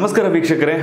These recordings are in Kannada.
ನಮಸ್ಕಾರ ವೀಕ್ಷಕರೇ.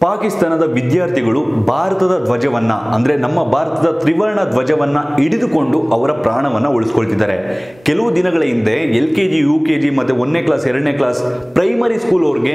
ಪಾಕಿಸ್ತಾನದ ವಿದ್ಯಾರ್ಥಿಗಳು ಭಾರತದ ಧ್ವಜವನ್ನ, ಅಂದ್ರೆ ನಮ್ಮ ಭಾರತದ ತ್ರಿವರ್ಣ ಧ್ವಜವನ್ನ ಹಿಡಿದುಕೊಂಡು ಅವರ ಪ್ರಾಣವನ್ನ ಉಳಿಸ್ಕೊಳ್ತಿದ್ದಾರೆ. ಕೆಲವು ದಿನಗಳ ಹಿಂದೆ L K G, U K G ಮತ್ತೆ ಒಂದನೇ ಕ್ಲಾಸ್ ಎರಡನೇ ಕ್ಲಾಸ್ ಪ್ರೈಮರಿ ಸ್ಕೂಲ್ ಅವ್ರಿಗೆ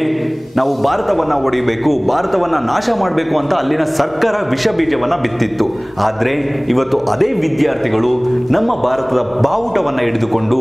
ನಾವು ಭಾರತವನ್ನ ಹೊಡಿಬೇಕು, ಭಾರತವನ್ನ ನಾಶ ಮಾಡಬೇಕು ಅಂತ ಅಲ್ಲಿನ ಸರ್ಕಾರ ವಿಷ ಬೀಜವನ್ನ ಬಿತ್ತಿತ್ತು. ಆದ್ರೆ ಇವತ್ತು ಅದೇ ವಿದ್ಯಾರ್ಥಿಗಳು ನಮ್ಮ ಭಾರತದ ಬಾವುಟವನ್ನ ಹಿಡಿದುಕೊಂಡು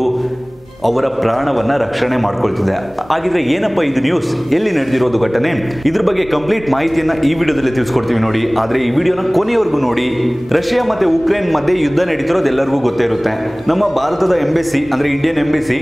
ಅವರ ಪ್ರಾಣವನ್ನ ರಕ್ಷಣೆ ಮಾಡ್ಕೊಳ್ತಿದೆ. ಹಾಗಿದ್ರೆ ಏನಪ್ಪ ಇದು ನ್ಯೂಸ್ ಎಲ್ಲಿ ನಡೆದಿರೋದು ಘಟನೆ? ಇದ್ರ ಬಗ್ಗೆ ಕಂಪ್ಲೀಟ್ ಮಾಹಿತಿಯನ್ನ ಈ ವಿಡಿಯೋದಲ್ಲಿ ತಿಳಿಸ್ಕೊಡ್ತೀವಿ ನೋಡಿ. ಆದ್ರೆ ಈ ವಿಡಿಯೋನ ಕೊನೆಯವರೆಗೂ ನೋಡಿ. ರಷ್ಯಾ ಮತ್ತೆ ಉಕ್ರೇನ್ ಮಧ್ಯೆ ಯುದ್ಧ ನಡೀತಿರೋದು ಎಲ್ಲರಿಗೂ ಗೊತ್ತೇ ಇರುತ್ತೆ. ನಮ್ಮ ಭಾರತದ ಎಂಬೆಸಿ ಅಂದ್ರೆ ಇಂಡಿಯನ್ ಎಂಬೆಸಿ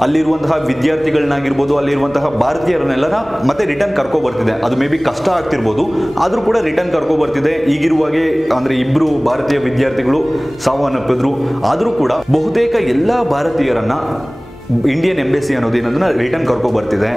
ಅಲ್ಲಿರುವಂತಹ ವಿದ್ಯಾರ್ಥಿಗಳನ್ನಾಗಿರ್ಬೋದು, ಅಲ್ಲಿರುವಂತಹ ಭಾರತೀಯರನ್ನೆಲ್ಲರ ಮತ್ತೆ ರಿಟರ್ನ್ ಕರ್ಕೊ ಬರ್ತಿದೆ. ಅದು ಮೇ ಬಿ ಕಷ್ಟ ಆಗ್ತಿರ್ಬೋದು. ಆದ್ರೂ ಕೂಡ ರಿಟರ್ನ್ ಕರ್ಕೊ ಬರ್ತಿದೆ. ಈಗಿರುವಾಗೆ ಅಂದ್ರೆ ಇಬ್ರು ಭಾರತೀಯ ವಿದ್ಯಾರ್ಥಿಗಳು ಸಾವನ್ನಪ್ಪಿದ್ರು. ಆದ್ರೂ ಕೂಡ ಬಹುತೇಕ ಎಲ್ಲಾ ಭಾರತೀಯರನ್ನ ಇಂಡಿಯನ್ ಎಂಬೆಸಿ ಅನ್ನೋದು ಏನಂದ್ರೆ ರಿಟರ್ನ್ ಕರ್ಕೊ ಬರ್ತಿದೆ.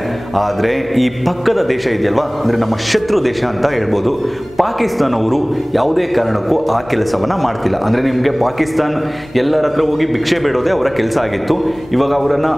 ಆದರೆ ಈ ಪಕ್ಕದ ದೇಶ ಇದೆಯಲ್ವಾ? ಅಂದರೆ ನಮ್ಮ ಶತ್ರು ದೇಶ ಅಂತ ಹೇಳ್ಬೋದು. ಪಾಕಿಸ್ತಾನವರು ಯಾವುದೇ ಕಾರಣಕ್ಕೂ ಆ ಕೆಲಸವನ್ನ ಮಾಡ್ತಿಲ್ಲ. ಅಂದರೆ ನಿಮಗೆ ಪಾಕಿಸ್ತಾನ್ ಎಲ್ಲರ ಹತ್ರ ಹೋಗಿ ಭಿಕ್ಷೆ ಬೇಡೋದೇ ಅವರ ಕೆಲಸ ಆಗಿತ್ತು. ಇವಾಗ ಅವರನ್ನ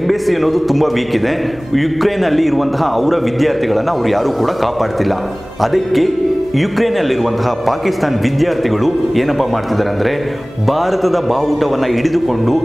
ಎಂಬೆಸಿ ಅನ್ನೋದು ತುಂಬ ವೀಕ್ ಇದೆ. ಯುಕ್ರೇನಲ್ಲಿ ಇರುವಂತಹ ಅವರ ವಿದ್ಯಾರ್ಥಿಗಳನ್ನು ಅವರು ಯಾರೂ ಕೂಡ ಕಾಪಾಡ್ತಿಲ್ಲ. ಅದಕ್ಕೆ ಯುಕ್ರೇನಲ್ಲಿರುವಂತಹ ಪಾಕಿಸ್ತಾನ್ ವಿದ್ಯಾರ್ಥಿಗಳು ಏನಪ್ಪ ಮಾಡ್ತಿದ್ದಾರೆ ಅಂದರೆ ಭಾರತದ ಬಾವುಟವನ್ನು ಹಿಡಿದುಕೊಂಡು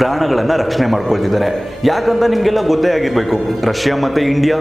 ಪ್ರಾಣಗಳನ್ನು ರಕ್ಷಣೆ ಮಾಡ್ಕೊಳ್ತಿದ್ದಾರೆ. ಯಾಕಂತ ನಿಮಗೆಲ್ಲ ಗೊತ್ತೇ ಆಗಿರಬೇಕು. ರಷ್ಯಾ ಮತ್ತು ಇಂಡಿಯಾ,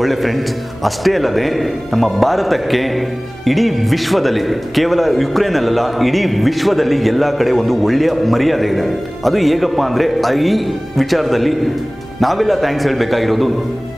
ಒಳ್ಳೆ ಫ್ರೆಂಡ್ಸ್ ಅಷ್ಟೇ ಅಲ್ಲದೆ ನಮ್ಮ ಭಾರತಕ್ಕೆ ಇಡೀ ವಿಶ್ವದಲ್ಲಿ, ಕೇವಲ ಯುಕ್ರೇನಲ್ಲ ಇಡೀ ವಿಶ್ವದಲ್ಲಿ ಎಲ್ಲ ಕಡೆ ಒಂದು ಒಳ್ಳೆಯ ಮರ್ಯಾದೆ ಇದೆ. ಅದು ಹೇಗಪ್ಪ ಅಂದರೆ, ಈ ವಿಚಾರದಲ್ಲಿ ನಾವೆಲ್ಲ ಥ್ಯಾಂಕ್ಸ್ ಹೇಳಬೇಕಾಗಿರೋದು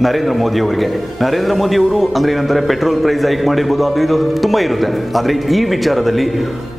ನರೇಂದ್ರ ಮೋದಿ ಅವರಿಗೆ. ನರೇಂದ್ರ ಮೋದಿ ಅವರು ಅಂದ್ರೆ ಏನಂತಾರೆ ಪೆಟ್ರೋಲ್ ಪ್ರೈಸ್ ಹೈಕ್ ಮಾಡಿರ್ಬೋದು, ಅದು ಇದು ತುಂಬ ಇರುತ್ತೆ. ಆದರೆ ಈ ವಿಚಾರದಲ್ಲಿ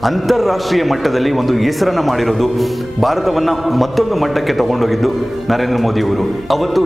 ಅಂತಾರಾಷ್ಟ್ರೀಯ ಮಟ್ಟದಲ್ಲಿ ಒಂದು ಹೆಸರನ್ನು ಮಾಡಿರೋದು ಭಾರತವನ್ನ ಮತ್ತೊಂದು ಮಟ್ಟಕ್ಕೆ ತಗೊಂಡೋಗಿದ್ದು ನರೇಂದ್ರ ಮೋದಿ ಅವರು. ಅವತ್ತು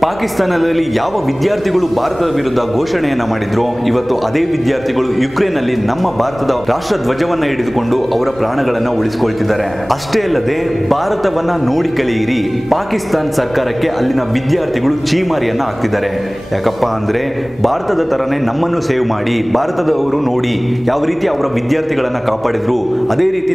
ಪಾಕಿಸ್ತಾನದಲ್ಲಿ ಯಾವ ವಿದ್ಯಾರ್ಥಿಗಳು ಭಾರತದ ವಿರುದ್ಧ ಘೋಷಣೆಯನ್ನ ಮಾಡಿದ್ರು, ಇವತ್ತು ಅದೇ ವಿದ್ಯಾರ್ಥಿಗಳು ಯುಕ್ರೇನ್ನಲ್ಲಿ ನಮ್ಮ ಭಾರತದ ರಾಷ್ಟ್ರ ಧ್ವಜವನ್ನು ಹಿಡಿದುಕೊಂಡು ಅವರ ಪ್ರಾಣಗಳನ್ನು ಉಳಿಸಿಕೊಳ್ತಿದ್ದಾರೆ. ಅಷ್ಟೇ ಅಲ್ಲದೆ ಭಾರತವನ್ನ ನೋಡಿ ಕಲಿಯಿರಿ. ಪಾಕಿಸ್ತಾನ್ ಸರ್ಕಾರಕ್ಕೆ ಅಲ್ಲಿನ ವಿದ್ಯಾರ್ಥಿಗಳು ಚೀಮಾರಿಯನ್ನು ಹಾಕ್ತಿದ್ದಾರೆ. ಯಾಕಪ್ಪ ಅಂದ್ರೆ ಭಾರತದ ತರನೇ ನಮ್ಮನ್ನು ಸೇವ್ ಮಾಡಿ, ಭಾರತದವರು ನೋಡಿ ಯಾವ ರೀತಿ ಅವರ ವಿದ್ಯಾರ್ಥಿಗಳನ್ನು ಕಾಪಾಡಿದ್ರು, ಅದೇ ರೀತಿ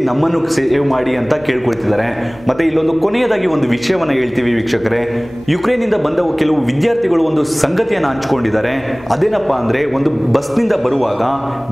ನಮ್ಮನ್ನು ಸೇವ್ ಮಾಡಿ ಅಂತ ಕೇಳ್ಕೊಳ್ತಿದ್ದಾರೆ. ಮತ್ತೆ ಇಲ್ಲೊಂದು ಕೊನೆಯದಾಗಿ ಒಂದು ವಿಷಯವನ್ನ ಹೇಳ್ತೀವಿ ವೀಕ್ಷಕರೇ. ಯುಕ್ರೇನಿಂದ ಬಂದ ಕೆಲವು ವಿದ್ಯಾರ್ಥಿಗಳು ಒಂದು ಸಂಗತಿಯನ್ನು ಹಂಚಿಕೊಂಡಿದ್ದಾರೆ. ಅದೇನಪ್ಪ ಅಂದ್ರೆ ಒಂದು ಬಸ್ನಿಂದ ಬರುವಾಗ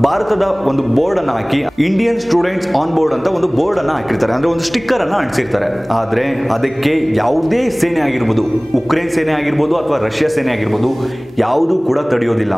ಭಾರತದ ಒಂದು ಬೋರ್ಡ್ ಅನ್ನ ಹಾಕಿ ಇಂಡಿಯನ್ ಸ್ಟೂಡೆಂಟ್ಸ್ ಆನ್ ಬೋರ್ಡ್ ಅಂತ ಒಂದು ಬೋರ್ಡ್ ಅನ್ನ ಹಾಕಿರ್ತಾರೆ. ಅಂದ್ರೆ ಒಂದು ಸ್ಟಿಕ್ಕರ್ ಅನ್ನ ಅಂಟಿಸಿರ್ತಾರೆ. ಆದ್ರೆ ಅದಕ್ಕೆ ಯಾವುದೇ ಸೇನೆ ಆಗಿರ್ಬೋದು ಉಕ್ರೇನ್ ಸೇನೆ ಆಗಿರ್ಬೋದು ಅಥವಾ ರಷ್ಯಾ ಸೇನೆ ಆಗಿರ್ಬೋದು ಯಾವುದೂ ಕೂಡ ತಡೆಯೋದಿಲ್ಲ.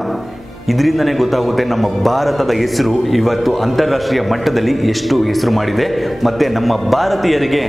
ಇದರಿಂದನೇ ಗೊತ್ತಾಗುತ್ತೆ ನಮ್ಮ ಭಾರತದ ಹೆಸರು ಇವತ್ತು ಅಂತಾರಾಷ್ಟ್ರೀಯ ಮಟ್ಟದಲ್ಲಿ ಎಷ್ಟು ಹೆಸರು ಮಾಡಿದೆ, ಮತ್ತೆ ನಮ್ಮ ಭಾರತೀಯರಿಗೆ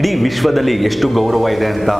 ಇಡೀ ವಿಶ್ವದಲ್ಲಿ ಎಷ್ಟು ಗೌರವ ಇದೆ ಅಂತ.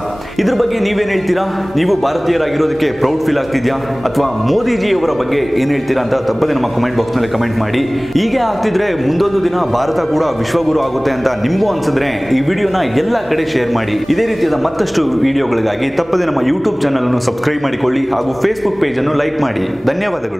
ಇದ್ರ ಬಗ್ಗೆ ನೀವೇನು ಹೇಳ್ತೀರಾ? ನೀವು ಭಾರತೀಯರಾಗಿರೋದಕ್ಕೆ ಪ್ರೌಡ್ ಫೀಲ್ ಆಗ್ತಿದ್ಯಾ? ಅಥವಾ ಮೋದಿಜಿಯವರ ಬಗ್ಗೆ ಏನು ಹೇಳ್ತೀರಾ ಅಂತ ತಪ್ಪದೆ ನಮ್ಮ ಕಮೆಂಟ್ ಬಾಕ್ಸ್ನಲ್ಲಿ ಕಮೆಂಟ್ ಮಾಡಿ. ಹೀಗೆ ಆಗ್ತಿದ್ರೆ ಮುಂದೊಂದು ದಿನ ಭಾರತ ಕೂಡ ವಿಶ್ವಗುರು ಆಗುತ್ತೆ ಅಂತ ನಿಮಗೂ ಅನ್ಸಿದ್ರೆ ಈ ವಿಡಿಯೋನ ಎಲ್ಲ ಕಡೆ ಶೇರ್ ಮಾಡಿ. ಇದೇ ರೀತಿಯಾದ ಮತ್ತಷ್ಟು ವಿಡಿಯೋಗಳಿಗಾಗಿ ತಪ್ಪದೆ ನಮ್ಮ ಯೂಟ್ಯೂಬ್ ಚಾನಲ್ ಅನ್ನು ಸಬ್ಸ್ಕ್ರೈಬ್ ಮಾಡಿಕೊಳ್ಳಿ ಹಾಗೂ ಫೇಸ್ಬುಕ್ ಪೇಜ್ ಅನ್ನು ಲೈಕ್ ಮಾಡಿ. ಧನ್ಯವಾದಗಳು.